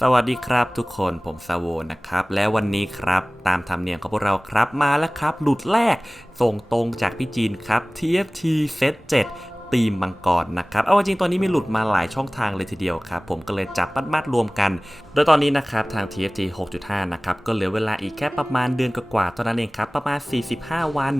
สวัสดีครับทุกคนผมซาโวนะครับ และวันนี้ครับตามธรรมเนียมของพวกเราครับมาแล้วครับ หลุดแรกส่งตรงจากพี่จีนครับ TFT Set 7ตีมมังกรนะครับเอาจริงตอนนี้มีหลุดมาหลายช่องทางเลยทีเดียวครับ ผมก็เลยจับมัดมัดๆรวมกัน โดยตอนนี้นะครับทาง TFT 6.5 นะครับ ก็เหลือเวลาอีกแค่ประมาณเดือนกว่าๆเท่านั้นเองครับ ประมาณ 45 วัน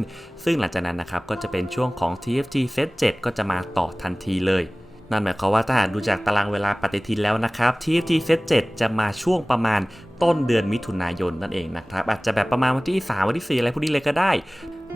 ซึ่งหลังจากนั้นนะครับ ก็จะเป็นช่วงของ TFT Set 7 ก็จะมาต่อทันทีเลย นั่นหมายความว่าถ้าหากดูจากตารางเวลาปฏิทินแล้วนะครับ TFT Set 7จะมาช่วงประมาณต้นเดือนมิถุนายนนั่นเองนะครับอาจจะแบบประมาณวันที่ 3 วันที่ 4 อะไรพวกนี้เลยก็ได้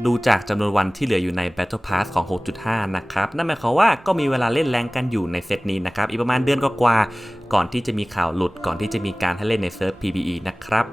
ดูจากจำนวนวันที่เหลืออยู่ใน Battle Pass ของ 6.5 นะครับ นั่นหมายความว่าก็มีเวลาเล่นแรงกันอยู่ในเซตนี้นะครับ อีกประมาณเดือนกว่าๆก่อนที่จะมีข่าวหลุดก่อนที่จะมีการให้เล่นในเซิร์ฟ PVE นะครับ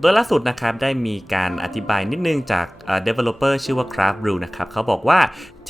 โดยล่าสุดนะครับได้มีการอธิบายนิดนึงจากเอ่อ developer ชื่อว่า Craft Brew นะครับเขาบอกว่า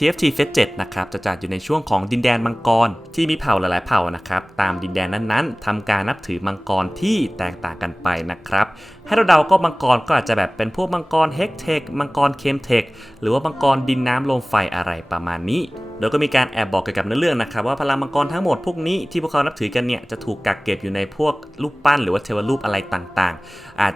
TFT Fest 7นะครับจะจัดอยู่ในช่วงของดินแดนมังกร ที่มีเผ่าหลายๆเผ่านะครับตามดินแดนนั้นๆทำการนับถือมังกรที่แตกต่างกันไปนะครับให้เราเดาก็มังกรก็อาจจะแบบเป็นพวกมังกรเฮกเทคมังกรเคมเทคหรือว่ามังกรดินน้ำลมไฟอะไรประมาณนี้โดยก็มีการแอบบอกเกี่ยวกับเนื้อเรื่องนะครับว่าพลังมังกรทั้งหมดพวกนี้ที่พวกเขานับถือกันเนี่ยจะถูกกักเก็บอยู่ในพวกรูปปั้นหรือว่าเทวรูปอะไรต่างๆ อาจ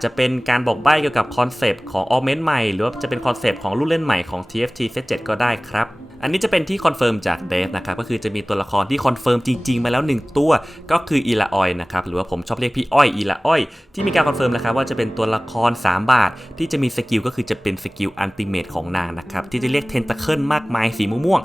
จะเป็นการบอกใบ้เกี่ยวกับคอนเซปต์ของออเมนต์ใหม่ หรือว่าจะเป็นคอนเซปต์ของรุ่นเล่นใหม่ของ TFT Set 7ก็ได้ครับ อันนี้จะเป็นที่คอนเฟิร์มจากเดฟนะครับก็คือจะมีตัวละครที่คอนเฟิร์มจริงๆ มาแล้ว 1 ตัวก็คืออีลาออยนะครับหรือว่าผมชอบเรียกพี่อ้อยอีลาอ้อย ที่มีการคอนเฟิร์มแล้วครับว่าจะเป็นตัวละคร 3 บาท ที่จะมีสกิลก็คือจะเป็นสกิลอันติเมตของนางนะครับที่จะเรียกเทนตะเคิลมากมายสีม่วง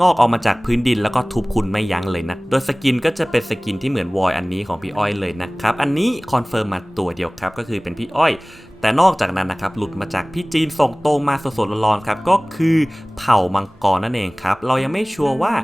งอกออกมาจากพื้นดินแล้วก็ทุบคุณไม่ยั้งเลยนะ โดยสกินก็จะเป็นสกินที่เหมือนวอยอันนี้ของพี่อ้อยเลยนะครับ อันนี้คอนเฟิร์มมาตัวเดียวครับ ก็คือเป็นพี่อ้อย แต่นอกจากนั้นนะครับหลุดมาจากพี่จีนส่งตรงมาสดๆร้อนๆครับก็คือเผ่ามังกรนั่นเองครับ เรายังไม่ชัวร์ว่า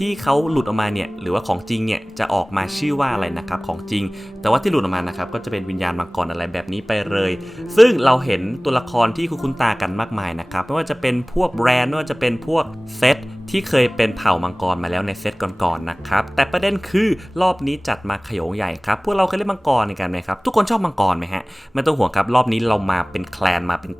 ที่เขาหลุดออกมาเนี่ยหรือว่าของจริงเนี่ยจะออกมาชื่อว่าอะไรนะครับของจริง แต่ว่าที่หลุดออกมานะครับก็จะเป็นวิญญาณมังกรอะไรแบบนี้ไปเลย ซึ่งเราเห็นตัวละครที่คุ้นๆตากันมากมายนะครับไม่ว่าจะเป็นพวกแบรนด์ไม่ว่าจะเป็นพวกเซตที่เคยเป็นเผ่ามังกรมาแล้วในเซตก่อนๆนะครับ แต่ประเด็นคือรอบนี้จัดมาขยงใหญ่ครับ พวกเราเคยเล่นมังกรกันไหมครับ ทุกคนชอบมังกรไหมฮะ ไม่ต้องห่วงครับ รอบนี้เรามาเป็นแคลนมาเป็น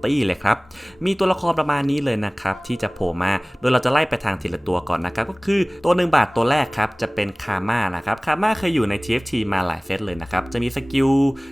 ตี้เลยครับ มีตัวละครประมาณนี้เลยนะครับ ที่จะโผล่มา โดยเราจะไล่ไปทางทีละตัวก่อนนะครับ ก็คือตัวหนึ่งบาทตัวแรกครับ จะเป็นคาม่านะครับ คาม่าเคยอยู่ใน TFT มาหลายเซตเลยนะครับ จะมีสกิล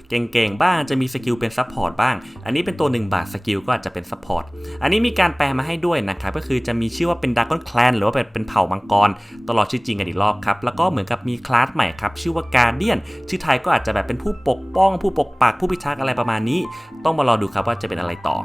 เก่งๆบ้าง จะมีสกิลเป็นซัพพอร์ตบ้าง อันนี้เป็นตัว1บาทสกิลก็อาจจะเป็นซัพพอร์ต อันนี้มีการแปลมาให้ด้วยนะครับ ก็คือจะมีชื่อว่าเป็นด r ก g น n คลนหรือว่าเป็นเผ่ามังกรตลอดชื่อจริงกันอีกรอบครับ แล้วก็เหมือนกับมีคลาสใหม่ครับ ชื่อว่าการเดียนชื่อไทยก็อาจจะแบบเป็นผู้ปกป้อง ผู้ปกปักผู้พิทักษ์อะไรประมาณนี้ ต้องมารอดูครับว่าจะเป็นอะไรต่อ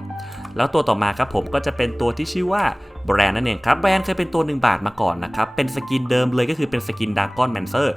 แล้วตัวต่อมาครับผมก็จะเป็นตัวที่ชื่อว่าแบรนด์นั่นเองครับแบรนด์เคยเป็นตัว 1 บาทมาก่อนนะครับเป็นสกินเดิมเลยก็คือเป็นสกินดากอนแมนเซอร์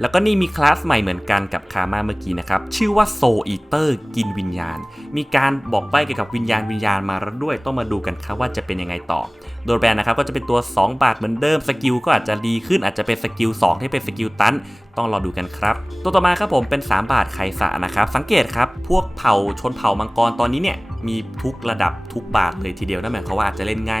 แล้วก็นี่มีคลาสใหม่เหมือนกันกับคามาเมื่อกี้นะครับ ชื่อว่าโซอีเตอร์กินวิญญาณ มีการบอกใบ้เกี่ยวกับวิญญาณวิญญาณมาแล้วด้วยต้องมาดูกันครับว่าจะเป็นยังไงต่อ โดยแบรนด์นะครับก็จะเป็นตัว 2 บาทเหมือนเดิมสกิลก็อาจจะดีขึ้นอาจจะเป็นสกิล2ที่เป็นสกิลตันต้องรอดูกันครับ ตัวต่อมาครับผมเป็น 3 บาทไคสะนะครับ สังเกตครับพวกเผ่าชนเผ่ามังกรตอนนี้เนี่ยมีทุกระดับทุกบาทเลยทีเดียวนั่นหมายความว่าอาจจะเล่นง่า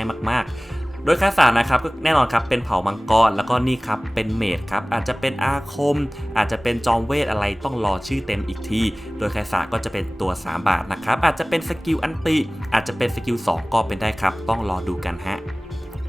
ยมากๆ โดยคาสานะครับก็แน่นอนครับเป็นเผ่ามังกรแล้วก็นี่ครับเป็นเมดครับอาจจะเป็นอาคม อาจจะเป็นจอมเวทอะไรต้องรอชื่อเต็มอีกที โดยคาสาก็จะเป็นตัว 3 บาทนะครับอาจจะเป็นสกิลอันติ อาจจะเป็นสกิล2ก็เป็นได้ครับ ต้องรอดูกันฮะ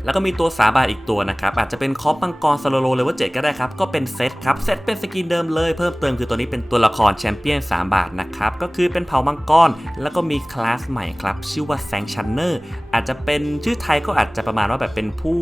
แล้วก็มีตัวสาบาทอีกตัวนะครับอาจจะเป็นคอปมังกรสโลโลเลเวลเจ็ดก็ได้ครับก็เป็นเซตครับเซตเป็นสกินเดิมเลยเพิ่มเติมคือตัวนี้เป็นตัวละครแชมเปี้ยน3บาทนะครับก็คือเป็นเผ่ามังกรแล้วก็มีคลาสใหม่ครับชื่อว่าแซงชันเนอร์อาจจะเป็นชื่อไทยก็อาจจะประมาณว่าแบบเป็นผู้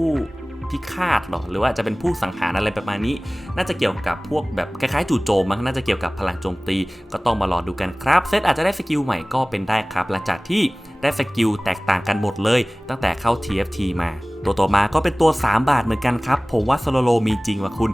พิฆาตหรอหรือว่าอาจจะเป็นผู้สังหารอะไรประมาณนี้ น่าจะเกี่ยวกับพวกแบบคล้ายๆจู่โจมมั้งน่าจะเกี่ยวกับพลังโจมตีก็ต้องมารอดูกันครับเซตอาจจะได้สกิลใหม่ก็เป็นได้ครับหลังจากที่ ได้สกิลแตกต่างกันหมดเลย ตั้งแต่เข้า TFT มา ตัวต่อมาก็เป็นตัว 3 บาทเหมือนกันครับ ผมว่าโซโลโลมีจริงว่ะคุณ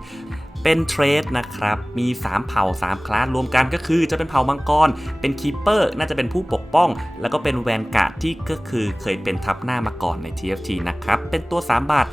เป็นเทรดนะครับ มี 3 เผ่า 3 คลาสรวมกันก็คือจะเป็นเผ่ามังกร เป็นคีเปอร์ น่าจะเป็นผู้ปกป้อง แล้วก็เป็นแวนการ์ดที่ก็คือเคยเป็นทับหน้ามาก่อนใน TFT นะครับ เป็นตัว 3 บาท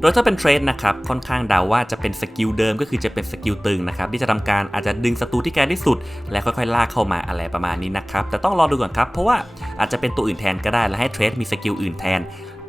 โดยถ้าเป็นเทรดนะครับค่อนข้างเดาว่าจะเป็นสกิลเดิมก็คือจะเป็นสกิลตึงนะครับที่จะทำการอาจจะดึงศัตรูที่แกที่สุด และค่อยๆลากเข้ามาอะไรประมาณนี้นะครับแต่ต้องรอดูก่อนครับเพราะว่าอาจจะเป็นตัวอื่นแทนก็ได้และให้เทรดมีสกิลอื่นแทน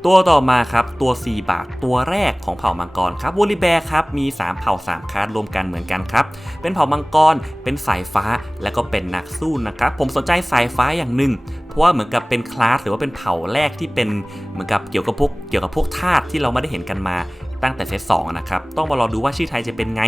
ตัวต่อมาครับตัว 4 บาทตัวแรกของเผ่ามังกรครับวอลิแบร์ครับมี 3 เผ่า 3คลาสรวมกันเหมือนกันครับ เป็นเผ่ามังกร เป็นสายฟ้าและก็เป็นนักสู้นะครับ ผมสนใจสายฟ้าอย่างหนึ่งเพราะว่าเหมือนกับเป็นคลาสหรือว่าเป็นเผ่าแรกที่เป็นเหมือนกับเกี่ยวกับพวกเกี่ยวกับพวกธาตุที่เราไม่ได้เห็นกันมา ตั้งแต่เซต2นะครับ ต้องมารอดูว่าชื่อไทยจะเป็นไง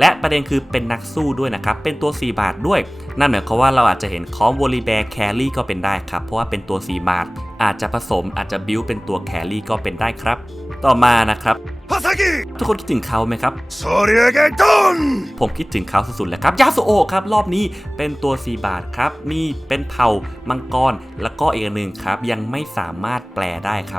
และประเด็นคือเป็นนักสู้ด้วยนะครับ เป็นตัว 4 บาทด้วย นั่นหมายความว่าเราอาจจะเห็นคอมวอลีแบร์แครี่ก็เป็นได้ครับ เพราะว่าเป็นตัว 4 บาท อาจจะผสมอาจจะบิวเป็นตัวแครี่ก็เป็นได้ครับ ต่อมานะครับ ฮาซากิทุกคนคิดถึงเขาไหมครับโซเรียเกตันผมคิดถึงเขาสุดๆแล้วครับยาสุโอะครับ รอบนี้เป็นตัวสีบาทครับมีเป็นเผ่ามังกรแล้วก็อีกหนึ่งครับ ยังไม่สามารถแปลได้ครั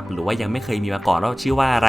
บ หรือว่ายังไม่เคยมีมาก่อนว่าชื่อว่าอะไร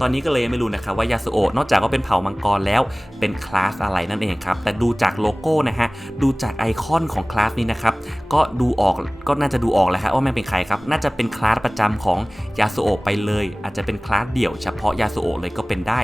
ตอนนี้ก็เลยไม่รู้นะครับว่ายาสุโอะนอกจากว่าเป็นเผ่ามังกรแล้วเป็นคลาสอะไรนั่นเองครับแต่ดูจากโลโก้นะฮะดูจากไอคอนของคลาสนี้นะครับก็ดูออกก็น่าจะดูออกแล้วฮะว่ามันเป็นใครครับน่าจะเป็นคลาสประจำของยาสุโอะไปเลย อาจจะเป็นคลาสเดี่ยวเฉพาะยาสุโอะเลยก็เป็นได้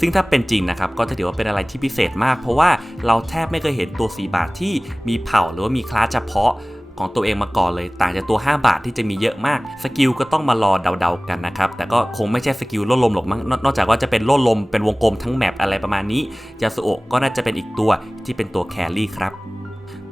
ซึ่งถ้าเป็นจริงนะครับก็จะถือว่าเป็นอะไรที่พิเศษมาก เพราะว่าเราแทบไม่เคยเห็นตัว 4 บาทที่มีเผ่าหรือว่ามีคลาสเฉพาะของตัวเองมาก่อนเลย ต่างจากตัว 5 บาทที่จะมีเยอะมาก สกิลก็ต้องมารอเดาๆกันนะครับ แต่ก็คงไม่ใช่สกิลโล่ลมหรอกมั้งนอกจากว่าจะเป็นโล่ลมเป็นวงกลมทั้งแมปอะไรประมาณนี้ยาสุโอะก็น่าจะเป็นอีกตัวที่เป็นตัวแครี่ครับ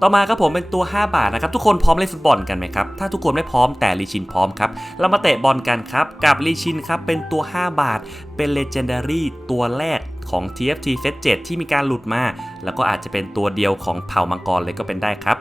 ต่อมาครับผมเป็นตัว 5 บาทนะครับทุกคนพร้อมเล่นฟุตบอลกันไหมครับถ้าทุกคนไม่พร้อมแต่ลีชินพร้อมครับเรามาเตะบอลกันครับกับลีชินครับเป็นตัว 5 บาท เป็นเลเจนดารี่ตัวแรกของ TFT Set 7ที่มีการหลุดมา แล้วก็อาจจะเป็นตัวเดียวของเผ่ามังกรเลยก็เป็นได้ครับ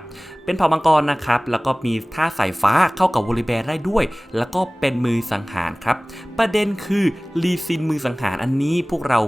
เป็นเผ่ามังกรนะครับ แล้วก็มีท่าสายฟ้าเข้ากับวอลเลย์แบร์ได้ด้วย แล้วก็เป็นมือสังหารครับ ประเด็นคือลีซินมือสังหารอันนี้พวกเรา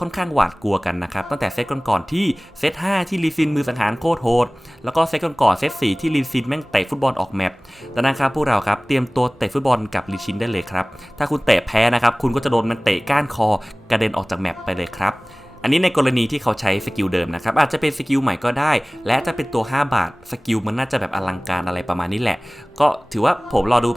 ค่อนข้างหวาดกลัวกันนะครับ ตั้งแต่เซตก่อนๆที่เซต5ที่ลีซินมือสังหารโคตรโหด แล้วก็เซตก่อนๆเซต4ที่ลีซินแม่งเตะฟุตบอลออกแมปดังนั้นครับพวกเราครับเตรียมตัวเตะฟุตบอลกับลีชินได้เลยครับ ถ้าคุณเตะแพ้นะครับคุณก็จะโดนมันเตะก้านคอกระเด็นออกจากแมปไปเลยครับ อันนี้ในกรณีที่เขาใช้สกิลเดิมนะครับอาจจะเป็นสกิลใหม่ก็ได้ และจะเป็นตัว 5 บาทสกิลมันน่าจะแบบอลังการอะไรประมาณนี้แหละ ก็ถือว่าผมรอดูเ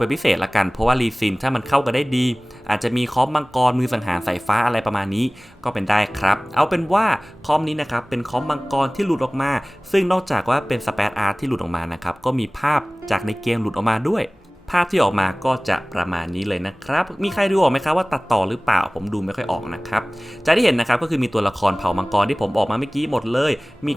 ป็นพิเศษละกัน เพราะว่ารีซินถ้ามันเข้ากันได้ดี อาจจะมีคอมมังกรมือสังหารสายฟ้าอะไรประมาณนี้ก็เป็นได้ครับ เอาเป็นว่าคอมนี้นะครับเป็นคอมมังกรที่หลุดออกมา ซึ่งนอกจากว่าเป็นสเปซอาร์ตที่หลุดออกมานะครับก็มีภาพจากในเกมหลุดออกมาด้วย ภาพที่ออกมาก็จะประมาณนี้เลยนะครับ มีใครดูออกไหมครับว่าตัดต่อหรือเปล่าผมดูไม่ค่อยออกนะครับจากที่เห็นนะครับก็คือมีตัวละครเผ่ามังกรที่ผมออกมาเมื่อกี้หมดเลย มี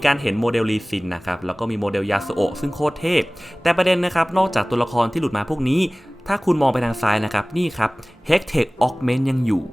การเห็นโมเดลลีซินนะครับแล้วก็มีโมเดลยาสุโอซึ่งโคตรเทพ แต่ประเด็นนะครับนอกจากตัวละครที่หลุดมาพวกนี้ ถ้าคุณมองไปทางซ้ายนะครับนี่ครับ h e c t e c Augment ยังอยู่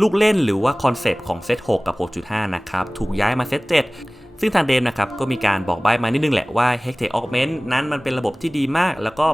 ลูกเล่นหรือว่าคอนเซปต์ของเซต6กับ 6.5 นะครับถูกย้ายมาเซต7 ซึ่งทางเดมนะครับก็มีการบอกใบ้มานิดนึงแหละว่า h e c t e c Augment นั้นมันเป็นระบบที่ดีมาก แล้วก็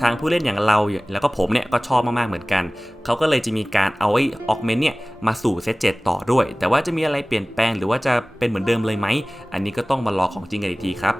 ทางผู้เล่นอย่างเรา แล้วก็ผมเนี่ยก็ชอบมากๆเหมือนกัน เขาก็เลยจะมีการเอาไอ้ Augment เนี่ยมาสู่เซต7ต่อด้วย แต่ว่าจะมีอะไรเปลี่ยนแปลงหรือว่าจะเป็นเหมือนเดิมเลยไหม อันนี้ก็ต้องมารอของจริงกันอีกทีครับ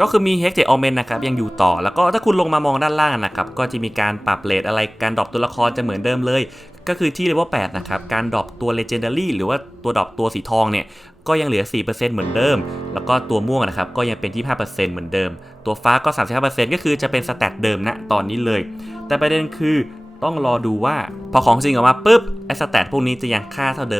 ก็คือมี h e x t e c Augment นะครับยังอยู่ต่อแล้วก็ถ้าคุณลงมามองด้านล่างนะครับก็จะมีการปรับเลทอะไรการดรอปตัวละครจะเหมือนเดิมเลย ก็คือที่เลเวล8นะครับการดรอปตัว Legendary หรือว่าตัวดรอปตัวสีทองเนี่ย ก็ยังเหลือ 4%เหมือนเดิม แล้วก็ตัวม่วงนะครับก็ยังเป็นที่ 5%เหมือนเดิม ตัวฟ้าก็ 35%ก็คือจะเป็นสแตทเดิมนะตอนนี้เลย แต่ประเด็นคือต้องรอดูว่าพอของจริงออกมาปุ๊บไอ้สแตทพวกนี้จะยังค่าเท่าเดิ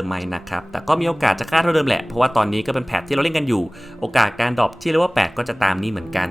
มไหมนะครับ แต่ก็มีโอกาสจะค่าเท่าเดิมแหละ เพราะว่าตอนนี้ก็เป็นแพทที่เราเล่นกันอยู่ โอกาสการดรอปที่เรียกว่า 8 ก็จะตามนี้เหมือนกัน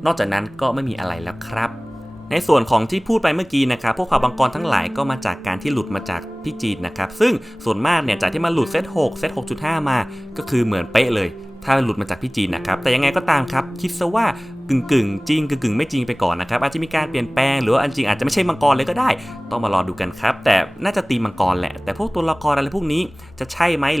นอกจากนั้นก็ไม่มีอะไรแล้วครับ ในส่วนของที่พูดไปเมื่อกี้นะครับพวกข่าวบังกรทั้งหลายก็มาจากการที่หลุดมาจากพี่จีนนะครับซึ่งส่วนมากเนี่ยจากที่มันหลุดเซต6เซต6.5 มา ก็คือเหมือนเป๊ะเลย ถ้าหลุดมาจากพี่จีนนะครับแต่ยังไงก็ตามครับคิดซะว่ากึ่งกึ่งจริงกึ่งกึ่งไม่จริงไปก่อนนะครับอาจจะมีการเปลี่ยนแปลงหรือว่าอันจริงอาจจะไม่ใช่มังกรเลยก็ได้ ต้องมารอดูกันครับ แต่น่าจะตีมังกรแหละ แต่พวกตัวละครอะไรพวกนี้จะใช่ไหมห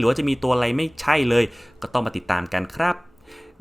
รือว่าจะมีตัวอะไรไม่ใช่เลย ก็ต้องมาติดตามกันครับ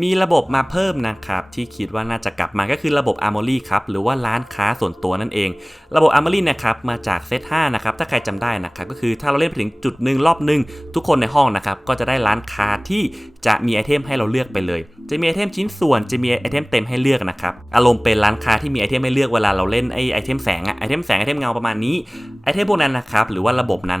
มีระบบมาเพิ่มนะครับที่คิดว่าน่าจะกลับมาก็คือระบบ Armory ครับหรือว่าร้านค้าส่วนตัวนั่นเอง ระบบ Armory นะครับมาจากเซต5นะครับถ้าใครจำได้นะครับก็คือถ้าเราเล่นไปถึงจุดหนึ่งรอบหนึ่งทุกคนในห้องนะครับก็จะได้ร้านค้าที่จะมีไอเทมให้เราเลือกไปเลย จะมีไอเทมชิ้นส่วนจะมีไอเทมเต็มให้เลือกนะครับอารมณ์เป็นร้านค้าที่มีไอเทมให้เลือกเวลาเราเล่นไอไอเทมแสงอะไอเทมแสงไอเทมเงาประมาณนี้ไอเทมพวกนั้นนะครับหรือว่าระบบนั้น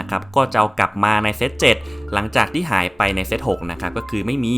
นะครับก็จะเอากลับมาในเซต7หลังจากที่หายไปในเซต6นะครับก็คือไม่มี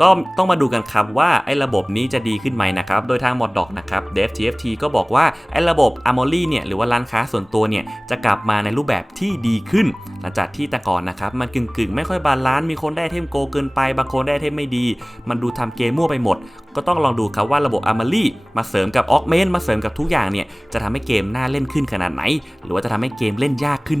ก็ต้องมาดูกันครับว่าไอ้ระบบนี้จะดีขึ้นไหมนะครับ โดยทางมอดดอกนะครับ Dev TFT ก็บอกว่าไอ้ระบบ Armory เนี่ยหรือว่าร้านค้าส่วนตัวเนี่ยจะกลับมาในรูปแบบที่ดีขึ้น หลังจากที่แต่ก่อนนะครับมันกึ่งๆ ไม่ค่อยบาลานซ์มีคนได้เทมโกเกินไปบางคนได้เทมไม่ดี มันดูทำเกมมั่วไปหมด ก็ต้องลองดูครับว่าระบบ Armory มาเสริมกับ Augment มาเสริมกับทุกอย่างเนี่ยจะทำให้เกมน่าเล่นขึ้นขนาดไหน หรือว่าจะทำให้เกมเล่นยากขึ้น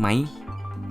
ไหม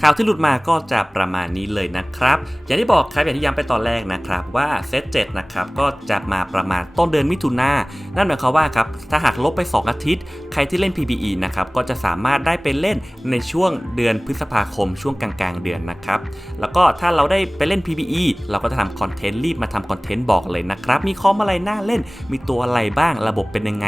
ข่าวที่หลุดมาก็จะประมาณนี้เลยนะครับ อย่างที่บอกครับอย่างที่ย้ำไปตอนแรกนะครับว่าเซต7นะครับก็จะมาประมาณต้นเดือนมิถุนายนนั่นหมายความว่าครับถ้าหากลบไป 2 อาทิตย์ ใครที่เล่น PBE นะครับก็จะสามารถได้ไปเล่นในช่วงเดือนพฤษภาคมช่วงกลางๆ เดือนนะครับแล้วก็ถ้าเราได้ไปเล่น PBE เราก็จะทำคอนเทนต์รีบมาทำคอนเทนต์บอกเลยนะครับมีคอมอะไรน่าเล่น มีตัวอะไรบ้างระบบเป็นยังไง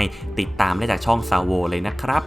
ติดตามได้จากช่องซาวโวเลยนะครับ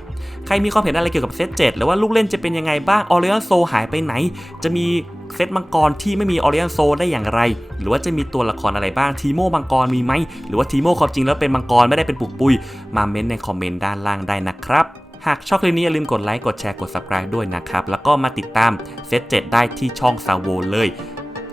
ใครมีความเห็นอะไรเกี่ยวกับเซต7หรือว่าลูกเล่นจะเป็นยังไงบ้างออริ o n โซหายไปไหน จะมีเซตมังกรที่ไม่มีออริออนโซได้อย่างไร หรือว่าจะมีตัวละครอะไรบ้างทีโมมังกรมีไหม หรือว่าทีโมความจริงแล้วเป็นมังกรไม่ได้เป็นปุกปุย มาเม้นในคอมเมนต์ด้านล่างได้นะครับ หากชอบคลิปนี้อย่าลืมกดไลค์กดแชร์กด subscribe ด้วยนะครับ แล้วก็มาติดตามเซต7ได้ที่ช่องซาวโวเลย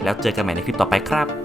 แล้วเจอกันใหม่ในคลิปต่อไปครับ